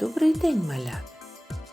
Добрий день, малята.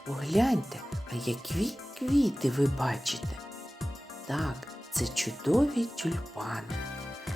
Погляньте, а які квіти ви бачите? Так, це чудові тюльпани.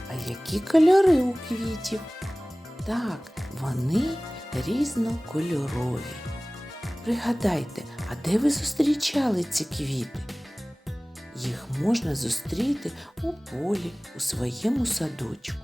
А які кольори у квітів? Так, вони різнокольорові. Пригадайте, а де ви зустрічали ці квіти? Їх можна зустріти у полі, у своєму садочку.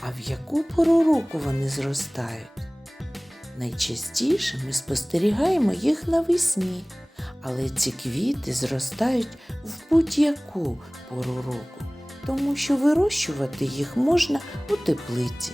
А в яку пору року вони зростають? Найчастіше ми спостерігаємо їх навесні, але ці квіти зростають в будь-яку пору року, тому що вирощувати їх можна у теплиці.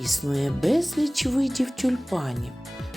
Існує безліч видів тюльпанів.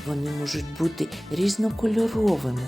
Вони можуть бути різнокольоровими.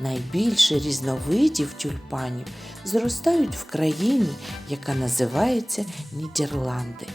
Найбільше різновидів тюльпанів зростають в країні, яка називається Нідерланди.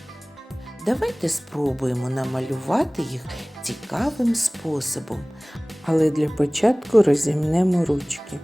Давайте спробуємо намалювати їх цікавим способом. Але для початку розімнемо ручки.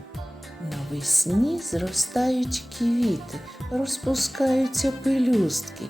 Навесні зростають квіти, розпускаються пелюстки,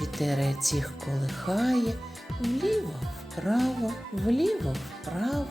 вітерець їх колихає вліво вправо, вліво вправо,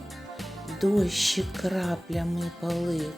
дощі краплями полив,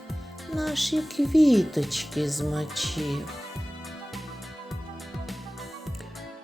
наші квіточки змочив.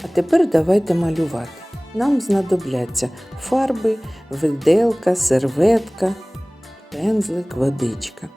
А тепер давайте малювати. Нам знадобляться фарби, виделка, серветка, пензлик, водичка.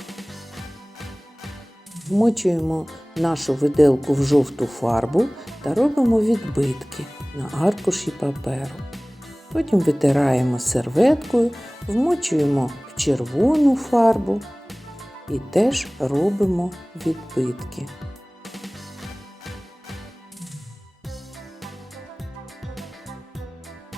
Вмочуємо нашу виделку в жовту фарбу та робимо відбитки на аркуші паперу. Потім витираємо серветкою, вмочуємо в червону фарбу і теж робимо відбитки.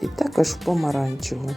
І також помаранчеву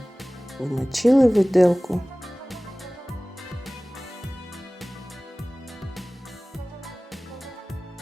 вмочили виделку.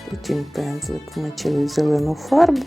Потім пензлик вмочили в зелену фарбу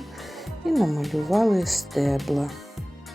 і намалювали стебла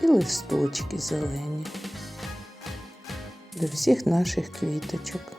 і листочки зелені до всіх наших квіточок.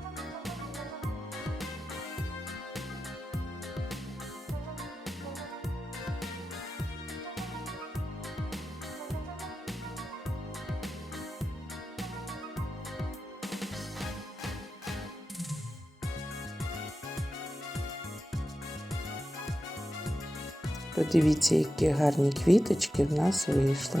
Подивіться, які гарні квіточки в нас вийшли.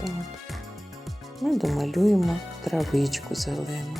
Так. Ми домалюємо травичку зелену.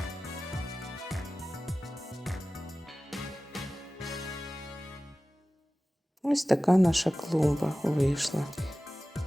Ось така наша клумба вийшла.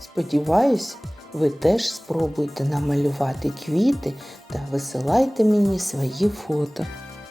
Сподіваюсь, ви теж спробуйте намалювати квіти та висилайте мені свої фото.